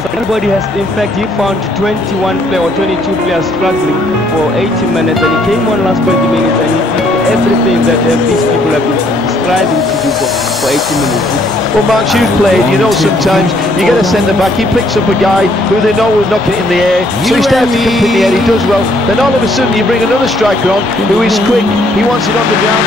Everybody has, in fact, he found 21 players or 22 players struggling for 80 minutes and he came on last 20 minutes and he did everything that uh, these people have been striving to do for, for 80 minutes. Well, Mark, you've played, you know sometimes you get a centre back, he picks up a guy who they know will knock it in the air, so he starts to compete in the air, he does well. Then all of a sudden you bring another striker on who is quick, he wants it on the ground.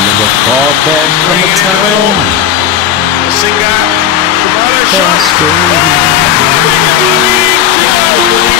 Another ball back from the tunnel. Singer, Kamala shot. Welcome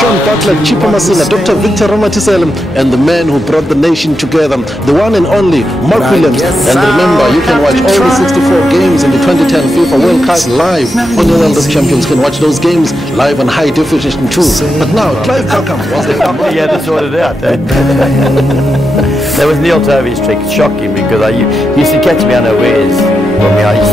Sean Butler, Chippa Masinga, Dr. Victor Ramathesele, and the man who brought the nation together, the one and only Mark Williams. And remember, you can watch all the 64 games in the 2010 FIFA World Cup live on the World of Champions. You can watch those games live on high definition too. But now, Clive Calcum was the company you had to sort it out. Eh? that was Neil Tovey's trick. Shocking because I used to catch me unawares. When I used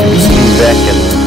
to be sitting back and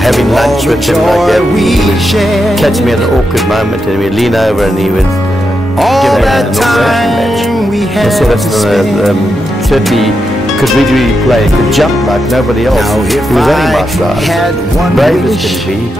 having lunch with him like that. He would catch me at an awkward moment and we'd lean over and he would give me an observation match. So that's uh, um, certainly could really play, could jump like nobody else. He was only my size, brave as can be,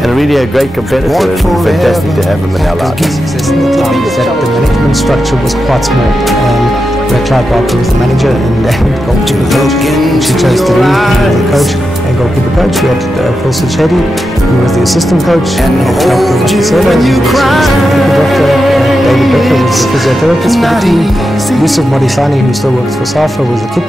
and really a great competitor and fantastic to have him in our lives. that the management structure was quite small. Um, where Clive Barker was the manager and, and goalkeeper coach, which he chose to do. He was the coach and goalkeeper coach. We had uh, Paul Sachedi, who was the assistant coach. And we had Dr. Matisela, who was the doctor. David Becker was the physiotherapist for the team. Yusuf Modisani, who still works for SAFA, was the kit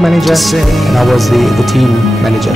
manager. And I was the, the team manager.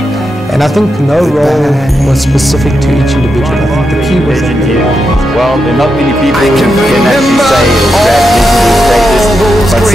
And I think no role was specific to each individual. I think the key was that Well, there are not many people who can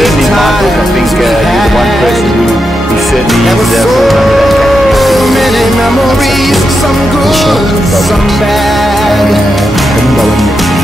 certainly Michael, I think uh, you're the one person who, who certainly is there for many memories, some good, some bad.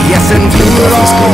Yes, and through it all,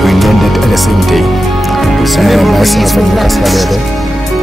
we landed at the same day. And myself and Lucas Radebe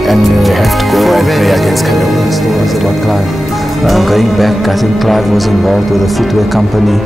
and we have to go and play against Cameroon. Stories about Clive. Um, going back, I think Clive was involved with a footwear company.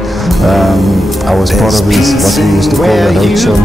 Um, I was part of his, what we used to call the roadshow,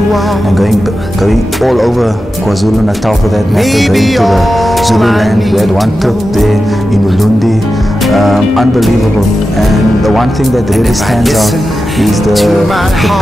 and going going all over KwaZulu Natal for that matter, going to the Zululand. We had one trip there in Ulundi. Um, unbelievable. And the one thing that really stands out is the, the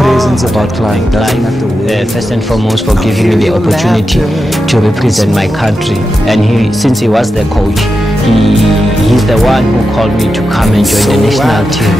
presence about Clive. Doesn't matter uh, first and foremost for giving me the opportunity to represent my country. And he, since he was the coach, he, he's the one who called me to come and join the national team.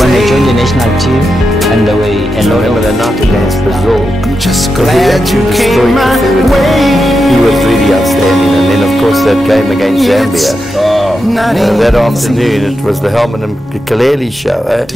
When I joined the national team, and the way a lot of the not against Brazil, I'm just glad you came my way. He was really outstanding, and then of course that game against Zambia. Uh, that afternoon it was the Helman and Kaleli show, eh?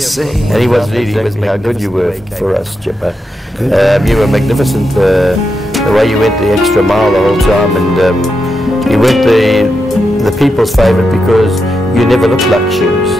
and he was really with me how good you were for us, Chipper. Um, you were magnificent, uh, the way you went the extra mile the whole time, and um, you went the the people's favourite because you never looked like shoes.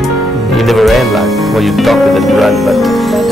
You never ran like, well, you doctor didn't run, but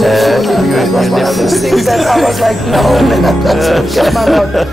uh, things that I was like, no, man, that's okay.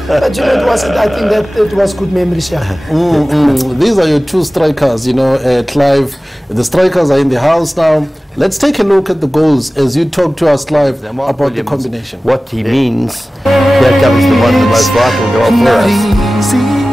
But you know, it was, I think that it was good memories, yeah. Mm, mm. These are your two strikers, you know, uh, Clive. The strikers are in the house now. Let's take a look at the goals as you talk to us live about Williams, the combination. What he means, here comes the one of the most vital goal for us.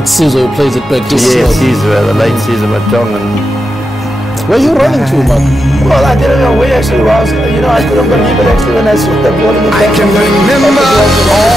It's Caesar who plays it back to Yes, Caesar, uh, the late Caesar Matonga. Where are you running to, Mark? Well, I didn't know where actually was. You know, I couldn't believe it actually when I saw the ball in the back. I can remember all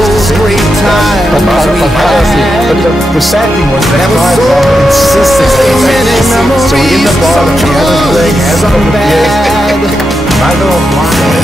those great times we had. But the, the sad thing was that There was Clive so insisted many So in the ball, he has his leg, has on the bad. Neither of.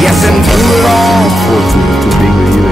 Yes, and through it all, forward to, to being with you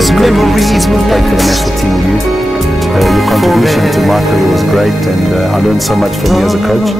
and, and sharing this great memories will like for the national team with you. Uh, your contribution to my career was great and uh, I learned so much from you as a coach.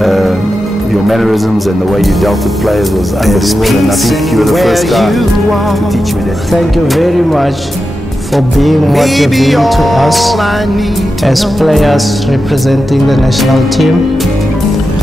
Uh, your mannerisms and the way you dealt with players was unbelievable and I think you were the first guy to teach me that. Thank you very much for being what you've been to us as players representing the national team.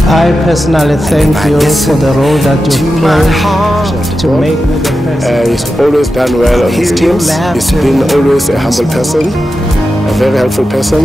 I personally thank you for the role that you played to make me the person. Uh, he's always done well on his teams. He's been always a humble person a very helpful person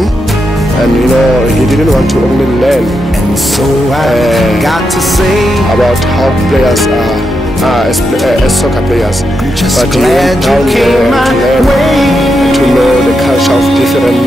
and you know he didn't want to only learn and so I uh, got to say about how players are uh, as, uh, as soccer players. just but you glad went you down came there my to learn, to know the culture of different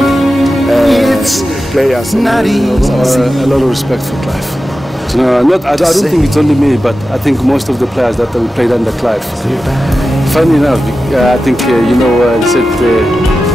uh, players. Not you know, Uh, a lot of respect for Clive. You know, not, I, I don't think it's only me, but I think most of the players that we played under Clive. Funny enough, uh, I think, uh, you know, uh, they said uh,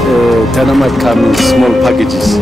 uh, Dynamite come in small packages.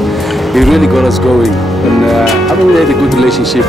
He really got us going. And uh, I mean, we had a good relationship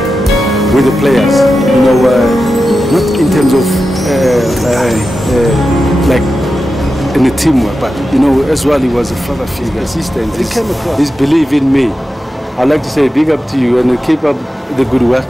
with the players. You know, uh, not in terms of uh, uh, uh, like in the teamwork, but you know, as well, he was a father figure, assistant. He came across. His belief in me. I'd like to say big up to you and keep up the good work.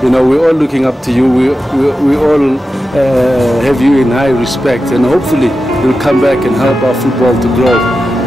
You know, we're all looking up to you. We, we, we all uh, have you in high respect, and hopefully you'll come back and help our football to grow.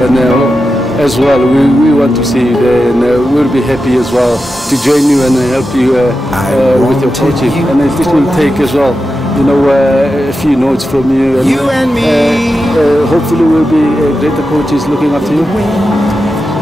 And uh, as well, we, we want to see you there, and uh, we'll be happy as well to join you and help you uh, uh, with your coaching. And I think we'll take as well, you know, uh, a few notes from you. And, You and me. Hopefully, we'll be uh, greater coaches looking after you.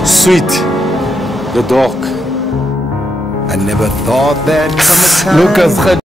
Sweet, the dog. I never thought that. Lucas